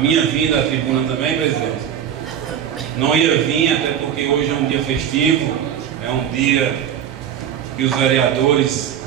minha vinda à tribuna também, presidente. Não ia vir, até porque hoje é um dia festivo, é um dia que os vereadores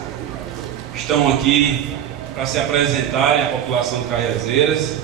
estão aqui para se apresentarem à população de Caiazeiras.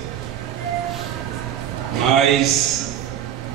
Mas,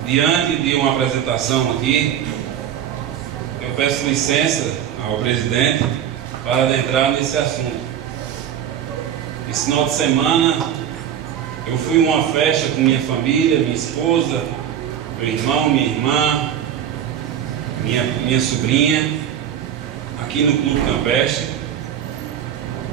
diante de uma apresentação aqui, eu peço licença ao presidente para adentrar nesse assunto. Esse final de semana eu fui uma festa com minha família, minha esposa, meu irmão, minha irmã, minha, minha sobrinha, aqui no Clube Campestre.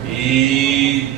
E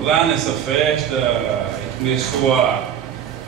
lá nessa festa, a gente começou a,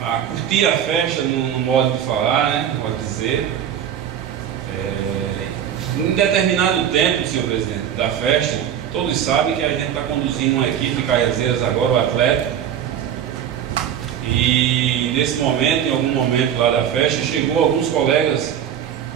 a curtir a festa no, no, modo de falar, né? No modo de dizer. É, em determinado tempo, senhor presidente, da festa, todos sabem que a gente está conduzindo uma equipe de Caiazeiras agora, o atleta. E nesse momento, em algum momento lá da festa, chegou alguns colegas,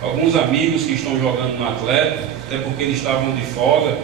alguns amigos que estão jogando no atleta, até porque eles estavam de folga,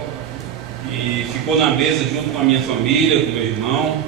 e ficou na mesa junto com a minha família, com meu irmão.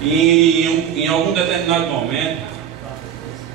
E em, em algum determinado momento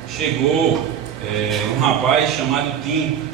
chegou é, um rapaz chamado Tim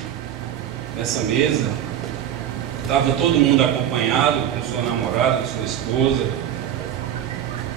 nessa mesa. Estava todo mundo acompanhado com sua namorada, com sua esposa.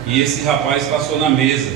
E esse rapaz passou na mesa,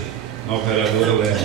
na operadora Léo.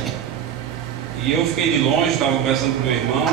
E eu fiquei de longe, estava conversando com meu irmão,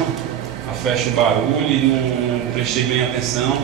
a festa barulho e não, prestei bem atenção.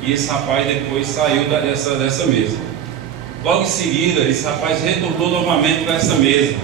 E esse rapaz depois saiu dessa, dessa mesa. Logo em seguida, esse rapaz retornou novamente para essa mesa,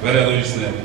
o vereador cinema.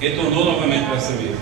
Retornou novamente para essa mesa.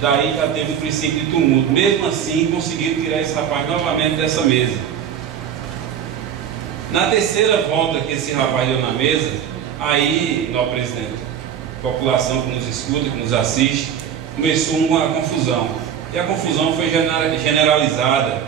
Daí já teve o princípio de tumulto. Mesmo assim, conseguiram tirar esse rapaz novamente dessa mesa. Na terceira volta que esse rapaz deu na mesa, aí, nosso presidente, população que nos escuta, que nos assiste, começou uma confusão. E a confusão foi generalizada.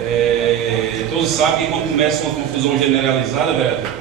É, todos sabem que quando começa uma confusão generalizada, vereador,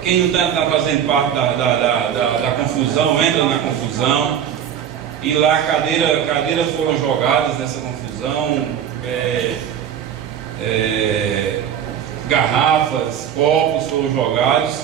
quem não está tá fazendo parte da, da, da, da, confusão entra na confusão. E lá cadeira, cadeiras foram jogadas nessa confusão, é, é, garrafas, copos foram jogados.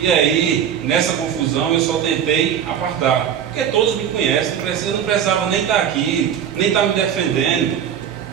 E aí, nessa confusão, eu só tentei apartar. Porque todos me conhecem, eu não precisava nem estar aqui, nem estar me defendendo.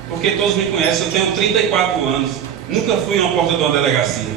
Porque todos me conhecem, eu tenho 34 anos. Nunca fui em uma porta de uma delegacia.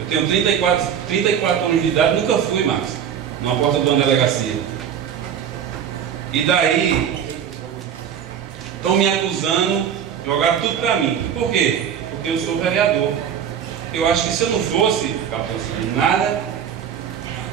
Eu tenho 34, 34 anos de idade, nunca fui mais numa porta de uma delegacia. E daí, estão me acusando, jogar tudo para mim. Por quê? Porque eu sou vereador. Eu acho que se eu não fosse capacitado nada,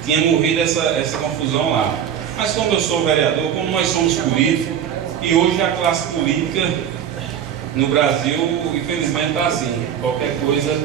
tinha morrido essa, essa confusão lá. Mas como eu sou vereador, como nós somos políticos, e hoje a classe política no Brasil, infelizmente, está assim. Qualquer coisa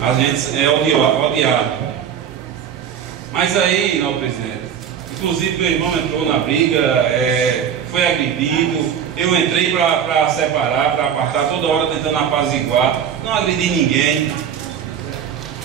a gente é odiado. Mas aí, não, presidente. Inclusive meu irmão entrou na briga, é, foi agredido. Eu entrei para separar, para apartar, toda hora tentando apaziguar. Não agredi ninguém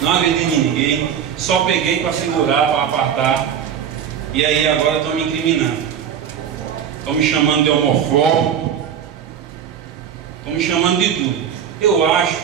não agredi ninguém, só peguei para segurar, para apartar, e aí agora estão me incriminando. Estão me chamando de homofóbico, estão me chamando de tudo. Eu acho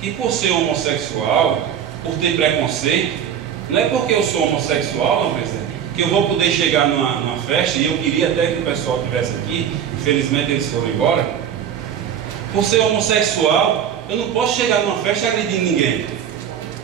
que por ser homossexual, por ter preconceito, não é porque eu sou homossexual, não, presidente, que eu vou poder chegar numa, numa festa, e eu queria até que o pessoal estivesse aqui, infelizmente eles foram embora. Por ser homossexual, eu não posso chegar numa festa agredindo ninguém.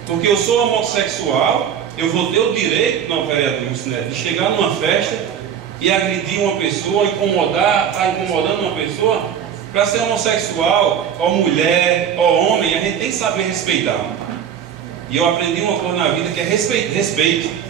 Porque eu sou homossexual, eu vou ter o direito, não, vereador né, de chegar numa festa e agredir uma pessoa, incomodar, estar tá incomodando uma pessoa, para ser homossexual, ou mulher, ou homem, a gente tem que saber respeitar. E eu aprendi uma coisa na vida que é respeito. respeito.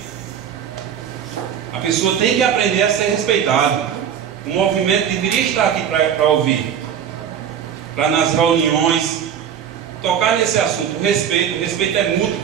A pessoa tem que aprender a ser respeitada. O movimento deveria estar aqui para ouvir. Para nas reuniões tocar nesse assunto, o respeito, o respeito é mútuo.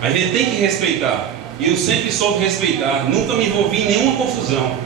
A gente tem que respeitar. E eu sempre soube respeitar. Nunca me envolvi em nenhuma confusão.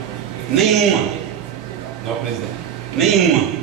Nenhuma. Não, presidente. Nenhuma.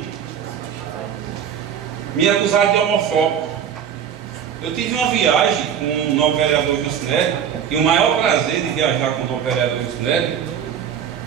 Me acusaram de homofóbico. Eu tive uma viagem com o novo vereador Juscelino, e o maior prazer de viajar com o novo vereador Juscelino,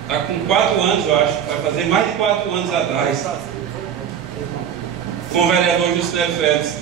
está com quatro anos, eu acho, vai fazer mais de quatro anos atrás. com o vereador Juscelino Félix.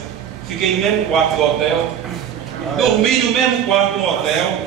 Fiquei no mesmo quarto do hotel, dormi no mesmo quarto do hotel.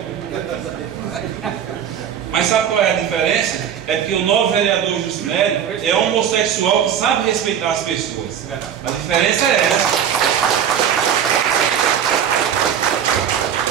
Mas sabe qual é a diferença? É que o novo vereador Juscelino é homossexual que sabe respeitar as pessoas. A diferença é essa.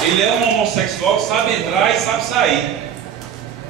Ele é um homossexual que sabe entrar e sabe sair.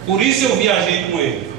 Por isso eu viajei com ele.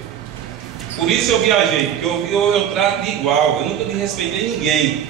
Por isso eu viajei, porque eu, eu, eu trato de igual. Eu nunca desrespeitei ninguém.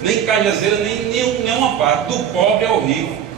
Nem cajazeira, nem nenhuma parte. Do pobre ao rico.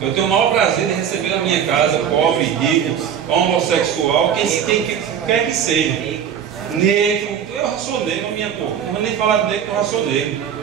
Eu tenho o maior prazer de receber na minha casa pobre, rico, homossexual, quem, quem, quem quer que seja. Negro, eu sou negro, a minha cor. Não vou nem falar de negro, eu negro.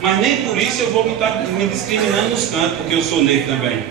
Mas nem por isso eu vou me, estar me discriminando nos cantos, porque eu sou negro também.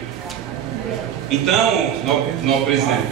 Então, nobre presidente,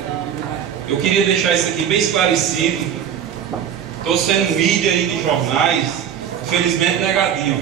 eu queria deixar isso aqui bem esclarecido. Estou sendo mídia aí de jornais, infelizmente negativo.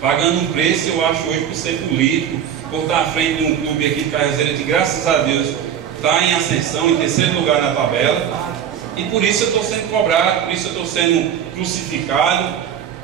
Pagando um preço, eu acho hoje, por ser político, por estar à frente de um clube aqui de Carrezeira, que graças a Deus está em ascensão, em terceiro lugar na tabela. E por isso eu estou sendo cobrado, por isso eu estou sendo crucificado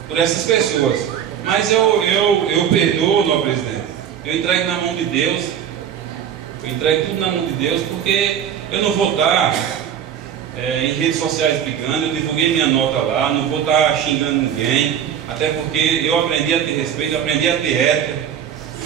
por essas pessoas. Mas eu, eu, eu perdoo, meu presidente. Eu entrego na mão de Deus. Eu entrego tudo na mão de Deus, porque eu não vou estar é, em redes sociais brigando. Eu divulguei minha nota lá, não vou estar xingando ninguém. Até porque eu aprendi a ter respeito, aprendi a ter ética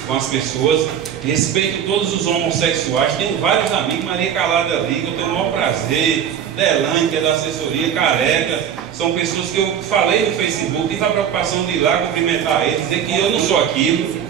com as pessoas. Respeito todos os homossexuais. Tenho vários amigos, Maria Calada ali, que eu tenho o maior prazer. Delane, que é da assessoria, Careca. São pessoas que eu falei no Facebook, tive a preocupação de ir lá cumprimentar eles, dizer que eu não sou aquilo.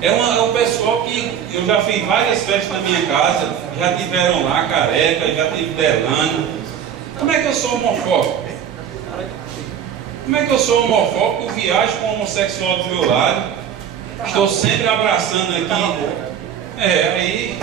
É, uma, é um pessoal que eu já fiz várias festas na minha casa, já tiveram lá careca, já tive delano. Como é que eu sou homofóbico? Como é que eu sou homofóbico? Viajo com homossexual do meu lado, estou sempre abraçando aqui. É, aí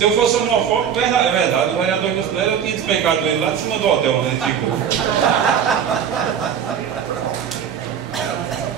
se eu fosse homofóbico, é verdade, o vereador Juscelino eu tinha despencado ele lá de cima do hotel onde ele ficou.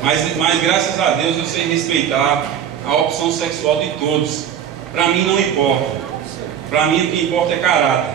Mas, mas graças a Deus eu sei respeitar a opção sexual de todos. Para mim não importa. Para mim o que importa é caráter.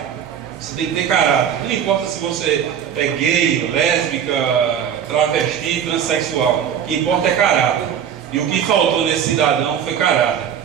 Você tem que ter caráter. Não importa se você é gay, lésbica, travesti, transexual. O que importa é caráter. E o que faltou nesse cidadão foi caráter.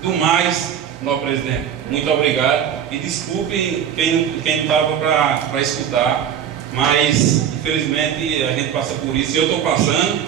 Do mais, nosso presidente, muito obrigado. E desculpem quem, quem não estava para escutar, mas infelizmente a gente passa por isso. Eu estou passando,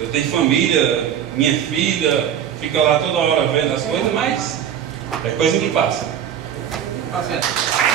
eu tenho família, minha filha, fica lá toda hora vendo as coisas, mas é coisa que passa. Tá